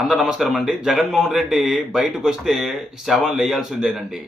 అందరు నమస్కారం అండి. జగన్మోహన్ రెడ్డి బయటకు వస్తే శవం లేయాల్సిందేనండి.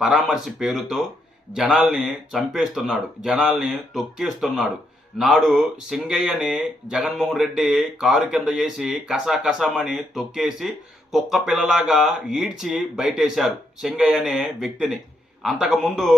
పరామర్శ పేరుతో జనాల్ని చంపేస్తున్నాడు జనాల్ని తొక్కేస్తున్నాడు. నాడు సింగయ్యని జగన్మోహన్ రెడ్డి కారు కింద వేసి కసా కసామని తొక్కేసి కుక్క పిల్లలాగా ఈడ్చి బయటేశారు సింగయ్య అనే వ్యక్తిని. అంతకుముందు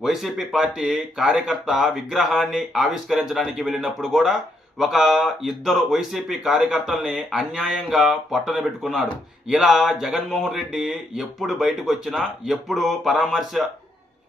వైసీపీ పార్టీ కార్యకర్త విగ్రహాన్ని ఆవిష్కరించడానికి వెళ్ళినప్పుడు కూడా ఒక ఇద్దరు వైసీపీ కార్యకర్తల్ని అన్యాయంగా పొట్టన పెట్టుకున్నాడు. ఇలా జగన్మోహన్ రెడ్డి ఎప్పుడు బయటకు వచ్చినా ఎప్పుడు పరామర్శ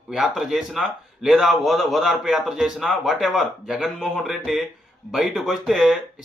యాత్ర చేసినా లేదా ఓద ఓదార్పు యాత్ర చేసినా వాట్ ఎవర్ జగన్మోహన్ రెడ్డి బయటకు వస్తే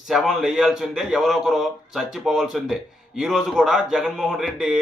శవం లేయాల్సిందే ఎవరొకరు చచ్చిపోవాల్సిందే. ఈరోజు కూడా జగన్మోహన్ రెడ్డి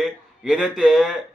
ఏదైతే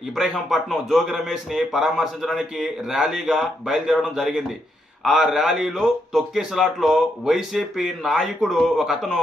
ఇబ్రహీంపట్నం జోగి రమేష్ని పరామర్శించడానికి ర్యాలీగా బయలుదేరడం జరిగింది ఆ ర్యాలీలో తొక్కేసలాట్లో వైసీపీ నాయకుడు ఒక అతను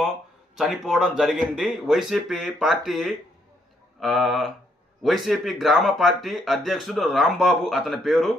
చనిపోవడం జరిగింది. వైసీపీ పార్టీ వైసీపీ గ్రామ పార్టీ అధ్యక్షుడు రాంబాబు అతని పేరు.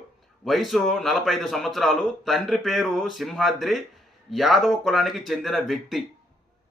వయసు నలభై ఐదు సంవత్సరాలు. తండ్రి పేరు సింహాద్రి. యాదవ కులానికి చెందిన వ్యక్తి.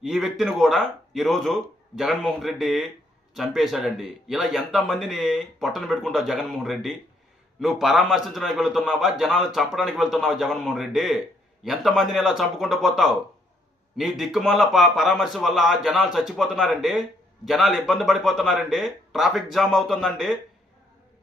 ఈ వ్యక్తిని కూడా ఈరోజు జగన్మోహన్ రెడ్డి చంపేశాడండి. ఇలా ఎంతమందిని పొట్టన పెట్టుకుంటారు జగన్మోహన్ రెడ్డి? నువ్వు పరామర్శించడానికి వెళుతున్నావా? జనాలు చంపడానికి వెళ్తున్నావా జగన్మోహన్ రెడ్డి? ఎంతమందిని ఇలా చంపుకుంటూ పోతావు? నీ దిక్కుమాల ప పరామర్శ వల్ల జనాలు చచ్చిపోతున్నారండి. జనాలు ఇబ్బంది పడిపోతున్నారండి. ట్రాఫిక్ జామ్ అవుతుందండి.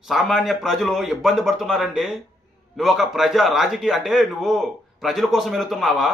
సామాన్య ప్రజలు ఇబ్బంది పడుతున్నారండి. నువ్వు ఒక ప్రజా రాజకీయ అంటే నువ్వు ప్రజల కోసం వెళుతున్నావా?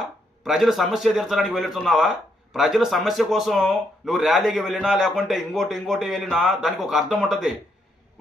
ప్రజల సమస్య తీర్చడానికి వెళుతున్నావా? ప్రజల సమస్య కోసం నువ్వు ర్యాలీకి వెళ్ళినా లేకుంటే ఇంకోటి ఇంకోటి వెళ్ళినా దానికి ఒక అర్థం ఉంటుంది.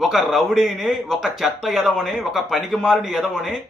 ఒక రౌడీని ఒక చెత్త ఎదవని ఒక పనికిమాలిన ఎదవని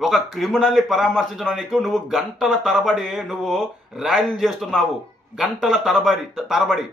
ఒక క్రిమినల్ని పరామర్శించడానికి నువ్వు గంటల తరబడి నువ్వు ర్యాలీలు చేస్తున్నావు. గంటల తరబడి తరబడి.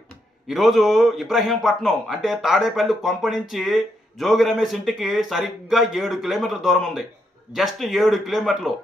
ఈరోజు ఇబ్రహీంపట్నం అంటే తాడేపల్లి కొంప నుంచి జోగి రమేష్ ఇంటికి సరిగ్గా ఏడు కిలోమీటర్ల దూరం ఉంది. జస్ట్ ఏడు కిలోమీటర్లు.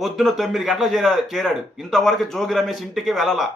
పొద్దున తొమ్మిది గంటల చేరా చేరాడు. ఇంతవరకు జోగి రమేష్ ఇంటికి వెళ్ళాల.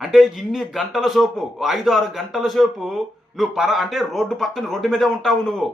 అంటే ఇన్ని గంటల సోపు ఐదు ఆరు గంటల సోపు నువ్వు పర అంటే రోడ్డు పక్కన రోడ్డు మీదే ఉంటావు నువ్వు.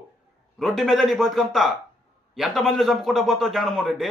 రోడ్డు మీదే నీ బతుకంతా. ఎంతమందిని చంపుకుంటా పోతావు జగన్మోహన్ రెడ్డి?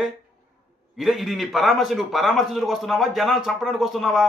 ఇదే ఇది నీ పరామర్శ నువ్వు పరామర్శించడానికి వస్తున్నావా? జనాలు చంపడానికి వస్తున్నావా?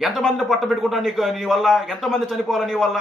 ఎంతమందిని పట్ట పెట్టుకుంటా నీకు నీ వల్ల? ఎంతమంది చనిపోవాలి నీ వల్ల?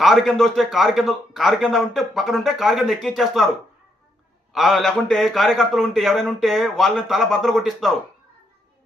కారు కింద వస్తే కారు కింద కారు కింద ఉంటే పక్కన ఉంటే కారు కింద ఎక్కిచ్చేస్తారు. లేకుంటే కార్యకర్తలు ఉంటే ఎవరైనా ఉంటే వాళ్ళని తల బద్దలు కొట్టిస్తావు.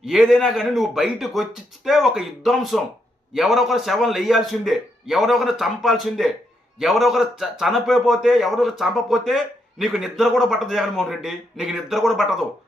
ఏదైనా కానీ నువ్వు బయటకు వచ్చిస్తే ఒక యుద్ధాంశం ఎవరొకరు శవం లేయాల్సిందే ఎవరొకరు చంపాల్సిందే ఎవరొకరు చ- చనిపోతే ఎవరొకరు చంపపోతే నీకు నిద్ర కూడా పట్టదు జగన్మోహన్ రెడ్డి. నీకు నిద్ర కూడా పట్టదు.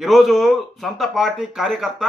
ఈరోజు సొంత పార్టీ కార్యకర్త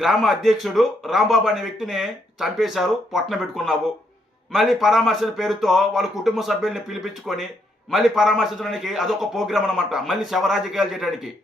గ్రామ అధ్యక్షుడు రాంబాబు అనే వ్యక్తిని చంపేశారు పొట్టన పెట్టుకున్నావు. మళ్ళీ పరామర్శల పేరుతో వాళ్ళ కుటుంబ సభ్యుల్ని పిలిపించుకొని మళ్ళీ పరామర్శించడానికి అదొక ప్రోగ్రామ్ అనమాట మళ్ళీ శవరాజకీయాలు చేయడానికి.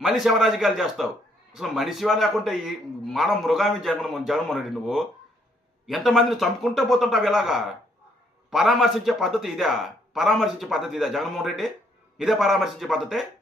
మళ్ళీ శవరాజకీయాలు చేస్తావు. అసలు మనిషివా లేకుంటే ఈ మన మృగామి జగన్ జగన్మోహన్ రెడ్డి నువ్వు ఎంతమందిని చంపుకుంటూ పోతుంటావు ఇలాగా? పరామర్శించే పద్ధతి ఇదే. పరామర్శించే పద్ధతి ఇదే. జగన్మోహన్ రెడ్డి ఇదే పరామర్శించే పద్ధతే?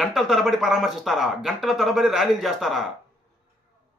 గంటల తరబడి పరామర్శిస్తారా? గంటల తరబడి ర్యాలీలు చేస్తారా?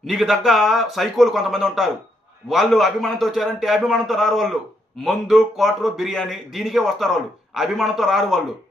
నీకు దగ్గ సైకోలు కొంతమంది ఉంటారు. వాళ్ళు అభిమానంతో వచ్చారంటే అభిమానంతో రారు వాళ్ళు. మందు క్వార్టరు బిర్యానీ దీనికే వస్తారు వాళ్ళు. అభిమానంతో రారు వాళ్ళు.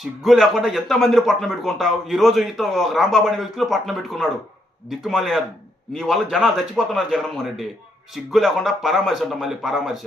సిగ్గు లేకుండా ఎంతమందిని పట్టణం పెట్టుకుంటావు? ఈరోజు ఇతను ఒక రాంబాబు అనే వ్యక్తులు పట్టణం పెట్టుకున్నాడు. దిక్కుమాలి నీ వల్ల జనాలు చచ్చిపోతున్నారు జగన్మోహన్ రెడ్డి. సిగ్గు లేకుండా పరామర్శ అంట మళ్ళీ పరామర్శ.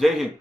జై హింద్.